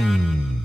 Mmm.